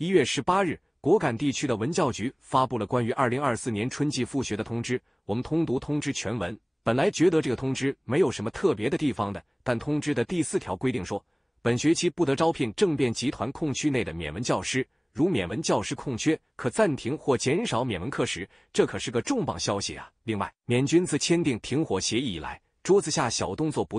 一月十八日，果敢地区的文教局发布了关于二零二四年春季复学的通知。我们通读通知全文。本来觉得这个通知没有什么特别的地方的，但通知的第四条规定说，本学期不得招聘政变集团控区内的缅文教师。如缅文教师空缺，可暂停或减少缅文课时。这可是个重磅消息啊！另外，缅军自签订停火协议以来，桌子下小动作不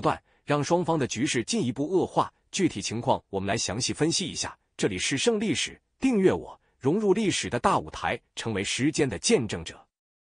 断，让双方的局势进一步恶化。具体情况，我们来详细分析一下。这里是胜利史，订阅我，融入历史的大舞台，成为时间的见证者。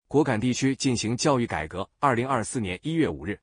果敢地区进行教育改革。二零二四年一月五日，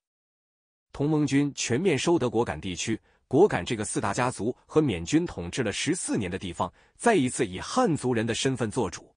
同盟军全面收得果敢地区。果敢这个四大家族和缅军统治了十四年的地方，再一次以汉族人的身份做主。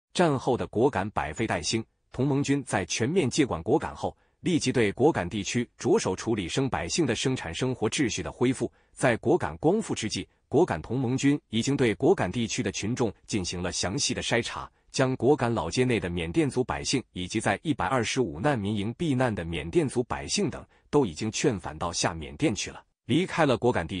战后的果敢百废待兴，同盟军在全面接管果敢后，立即对果敢地区着手处理生百姓的生产生活秩序的恢复。在果敢光复之际，果敢同盟军已经对果敢地区的群众进行了详细的筛查，将果敢老街内的缅甸族百姓以及在一百二十五难民营避难的缅甸族百姓等，都已经劝返到下缅甸去了。离开了果敢地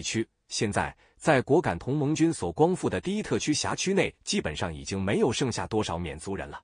区，现在在果敢同盟军所光复的第一特区辖区内，基本上已经没有剩下多少缅族人了。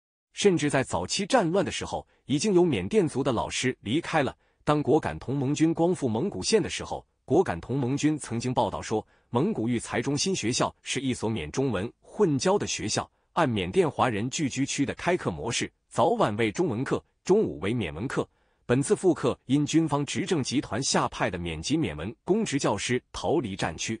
甚至在早期战乱的时候，已经有缅甸族的老师离开了。当果敢同盟军光复蒙古县的时候，果敢同盟军曾经报道说，蒙古育才中心学校是一所缅中文混交的学校，按缅甸华人聚居区的开课模式，早晚为中文课，中午为缅文课。本次复课因军方执政集团下派的缅籍缅文公职教师逃离战区，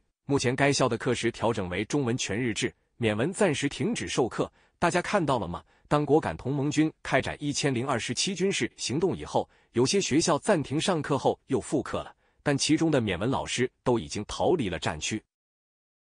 目前该校的课时调整为中文全日制，缅文暂时停止授课。大家看到了吗？当果敢同盟军开展一千零二十七军事行动以后，有些学校暂停上课后又复课了，但其中的缅文老师都已经逃离了战区，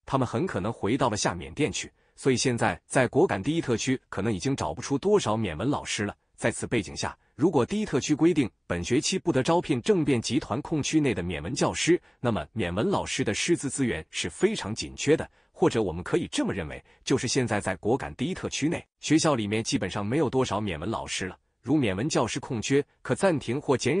他们很可能回到了下缅甸去，所以现在在果敢第一特区可能已经找不出多少缅文老师了。在此背景下。如果第一特区规定本学期不得招聘政变集团控区内的缅文教师，那么缅文老师的师资资源是非常紧缺的。或者我们可以这么认为，就是现在在果敢第一特区内，学校里面基本上没有多少缅文老师了。如缅文教师空缺，可暂停或减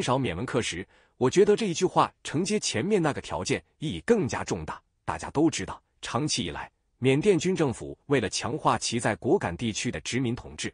少缅文课时，我觉得这一句话承接前面那个条件意义更加重大。大家都知道，长期以来，缅甸军政府为了强化其在果敢地区的殖民统治。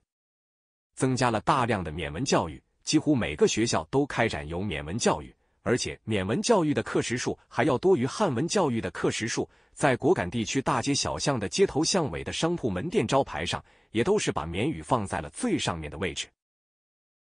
增加了大量的缅文教育，几乎每个学校都开展有缅文教育，而且缅文教育的课时数还要多于汉文教育的课时数。在果敢地区大街小巷的街头巷尾的商铺门店招牌上，也都是把缅语放在了最上面的位置，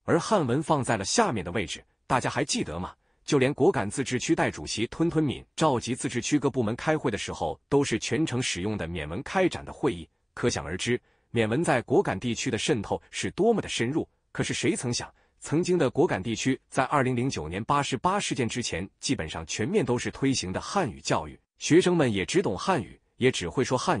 而汉文放在了下面的位置。大家还记得吗？就连果敢自治区代主席吞吞敏召集自治区各部门开会的时候，都是全程使用的缅文开展的会议，可想而知。缅文在果敢地区的渗透是多么的深入，可是谁曾想，曾经的果敢地区在二零零九年八十八事件之前，基本上全面都是推行的汉语教育，学生们也只懂汉语，也只会说汉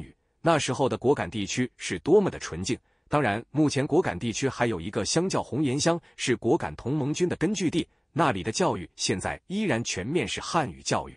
语。那时候的果敢地区是多么的纯净。当然，目前果敢地区还有一个乡叫红岩乡，是果敢同盟军的根据地，那里的教育现在依然全面是汉语教育。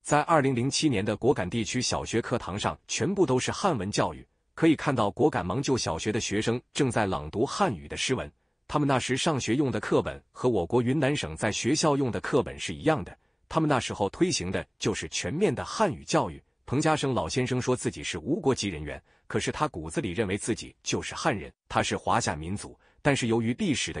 在二零零七年的果敢地区小学课堂上，全部都是汉文教育。可以看到，果敢芒就小学的学生正在朗读汉语的诗文。他们那时上学用的课本和我国云南省在学校用的课本是一样的。他们那时候推行的就是全面的汉语教育。彭家生老先生说自己是无国籍人员，可是他骨子里认为自己就是汉人，他是华夏民族。但是由于历史的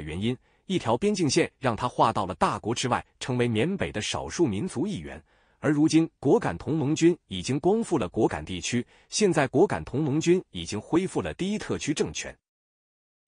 原因，一条边境线让他划到了大国之外，成为缅北的少数民族一员。而如今，果敢同盟军已经光复了果敢地区。现在，果敢同盟军已经恢复了第一特区政权。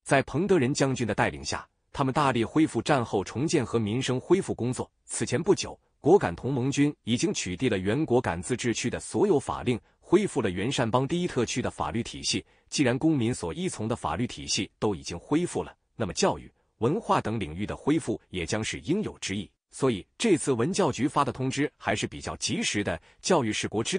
在彭德仁将军的带领下，他们大力恢复战后重建和民生恢复工作。此前不久，果敢同盟军已经取缔了原果敢自治区的所有法令，恢复了原善邦第一特区的法律体系。既然公民所依从的法律体系都已经恢复了，那么教育、文化等领域的恢复也将是应有之义。所以，这次文教局发的通知还是比较及时的。教育是国之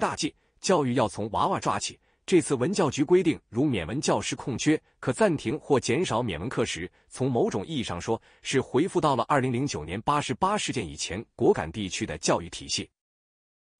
大计，教育要从娃娃抓起。这次文教局规定，如缅文教师空缺，可暂停或减少缅文课时，从某种意义上说，是回复到了二零零九年八十八事件以前果敢地区的教育体系。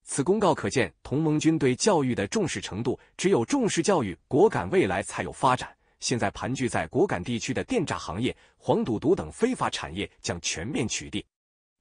此公告可见，同盟军对教育的重视程度。只有重视教育，果敢未来才有发展。现在盘踞在果敢地区的电诈行业、黄赌毒等非法产业将全面取缔。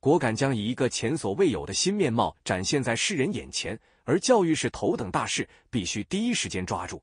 果敢将以一个前所未有的新面貌展现在世人眼前，而。教育是头等大事，必须第一时间抓住。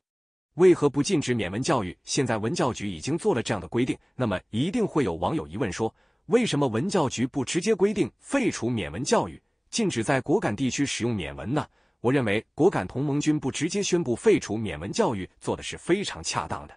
为何不禁止免文教育？现在文教局已经做了这样的规定，那么一定会有网友疑问说：为什么文教局不直接规定废除免文教育，禁止在果敢地区使用免文呢？我认为果敢同盟军不直接宣布废除免文教育，做的是非常恰当的。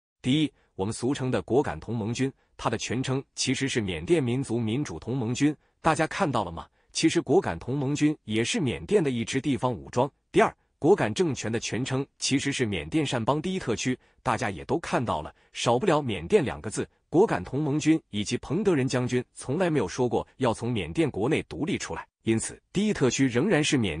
第一，我们俗称的果敢同盟军，它的全称其实是缅甸民族民主同盟军。大家看到了吗？其实果敢同盟军也是缅甸的一支地方武装。第二，果敢政权的全称其实是缅甸善邦第一特区。大家也都看到了，少不了缅甸两个字。果敢同盟军以及彭德仁将军从来没有说过要从缅甸国内独立出来。因此，第一特区仍然是缅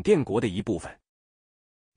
甸国的一部分。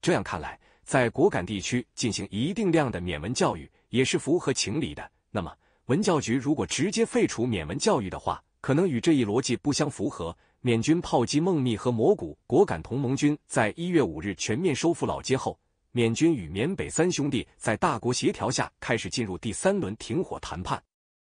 这样看来，在果敢地区进行一定量的缅文教育也是符合情理的。那么，文教局如果直接废除缅文教育的话，可能与这一逻辑不相符合。缅军炮击孟密和蘑菇，果敢同盟军在一月五日全面收复老街后，缅军与缅北三兄弟在大国协调下开始进入第三轮停火谈判，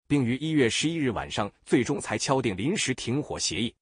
并于一月十一日晚上最终才敲定临时停火协议。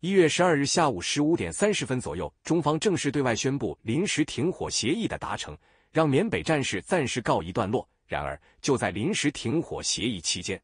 一月十二日下午十五点三十分左右，中方正式对外宣布临时停火协议的达成，让缅北战事暂时告一段落。然而，就在临时停火协议期间，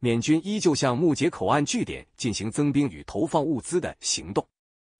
缅军依旧向木杰口岸据点进行增兵与投放物资的行动。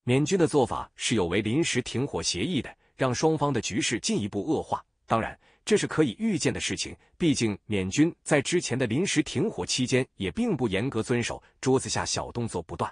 缅军的做法是有违临时停火协议的，让双方的局势进一步恶化。当然，这是可以预见的事情，毕竟缅军在之前的临时停火期间也并不严格遵守，桌子下小动作不断。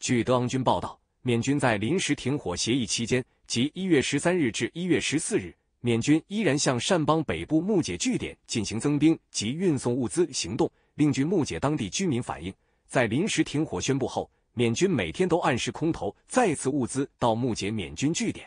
据德昂军报道，缅军在临时停火协议期间，即一月十三日至一月十四日，缅军依然向善邦北部木姐据点进行增兵及运送物资行动。另据木姐当地居民反映，在临时停火宣布后，缅军每天都按时空投再次物资到木姐缅军据点。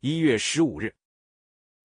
一月十五日，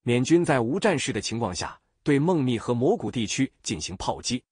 缅军在无战事的情况下，对孟密和蘑菇地区进行炮击。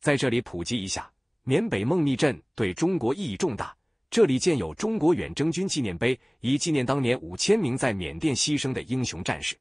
在这里普及一下，缅北孟密镇对中国意义重大。这里建有中国远征军纪念碑，以纪念当年五千名在缅甸牺牲的英雄战士。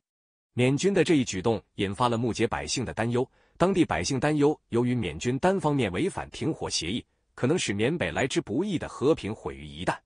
缅军的这一举动引发了木杰百姓的担忧，当地百姓担忧，由于缅军单方面违反停火协议，可能使缅北来之不易的和平毁于一旦。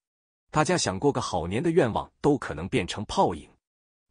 大家想过个好年的愿望都可能变成泡影。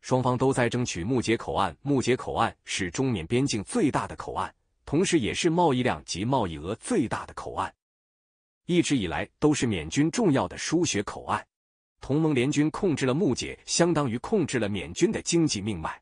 双方都在争取木杰口岸，木杰口岸是中缅边境最大的口岸，同时也是贸易量及贸易额最大的口岸。一直以来都是缅军重要的输血口岸，同盟联军控制了木姐，相当于控制了缅军的经济命脉。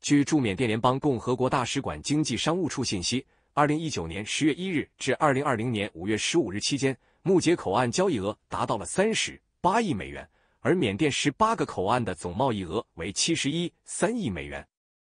据驻缅甸联邦共和国大使馆经济商务处信息，二零一九年十月一日至二零二零年五月十五日期间，木姐口岸交易额达到了三十八亿美元，而缅甸十八个口岸的总贸易额为七十一三亿美元，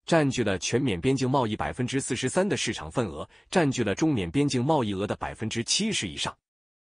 占据了全缅边境贸易百分之四十三的市场份额，占据了中缅边境贸易额的百分之七十以上。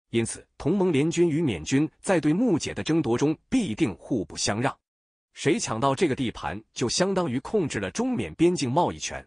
因此，同盟联军与缅军在对木姐的争夺中必定互不相让，谁抢到这个地盘，就相当于控制了中缅边境贸易权。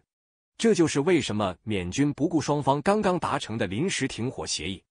这就是为什么缅军不顾双方刚刚达成的临时停火协议，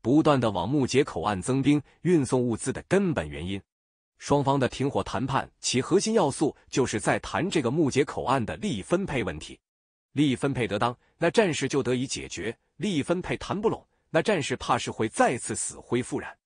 不断的往木姐口岸增兵、运送物资的根本原因。双方的停火谈判，其核心要素就是在谈这个木姐口岸的利益分配问题。利益分配得当，那战事就得以解决；利益分配谈不拢。那战事怕是会再次死灰复燃。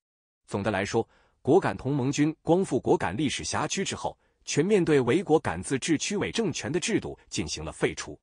总的来说，果敢同盟军光复果敢历史辖区之后，全面对维果敢自治区委政权的制度进行了废除。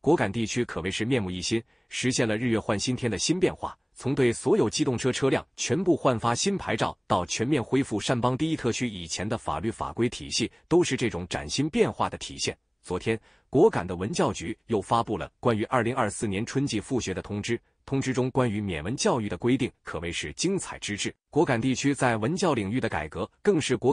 果敢地区可谓是面目一新，实现了日月换新天的新变化。从对所有机动车车辆全部换发新牌照，到全面恢复善邦第一特区以前的法律法规体系，都是这种崭新变化的体现。昨天，果敢的文教局又发布了关于二零二四年春季复学的通知。通知中关于缅文教育的规定可谓是精彩之至。果敢地区在文教领域的改革，更是果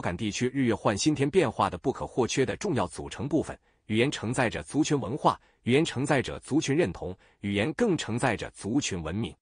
敢地区日月换新天变化的不可或缺的重要组成部分。语言承载着族群文化，语言承载着族群认同，语言更承载着族群文明。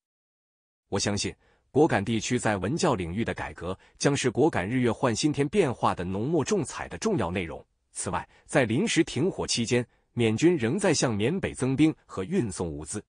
我相信，果敢地区在文教领域的改革，将是果敢日月换新天变化的浓墨重彩的重要内容。此外，在临时停火期间，缅军仍在向缅北增兵和运送物资。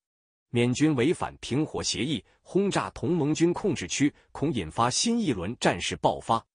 缅军违反停火协议，轰炸同盟军控制区，恐引发新一轮战事爆发。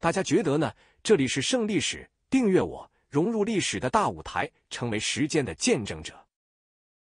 大家觉得呢？这里是胜利史，订阅我，融入历史的大舞台，成为时间的见证者。